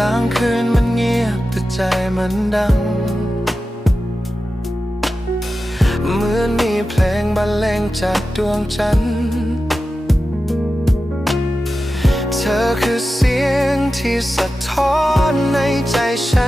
ลางคืนมันเงียบแต่ใจมันดัง เหมือนมีเพลงบรรเลงจากดวงจันทร์ เธอคือเสียงที่สะท้อนในใจฉัน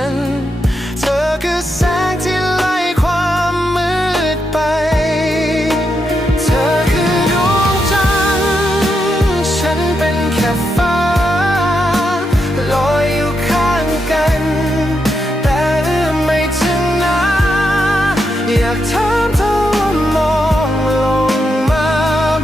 ากถามเธอว่ามองลงมา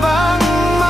บ้างไหม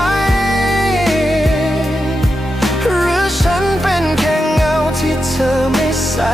หรือฉันเป็นแค่เงาที่เธอไม่ใส่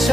ใจ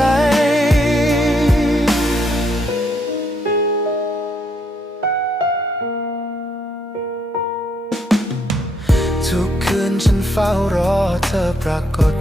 ทุกคืนฉันเฝ้ารอเธอปรากฏ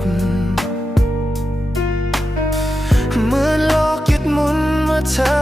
เหมือนโลกหยุดหมุนเมื่อเธอ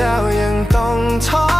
ดาวยังต้องท้อ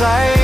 sight.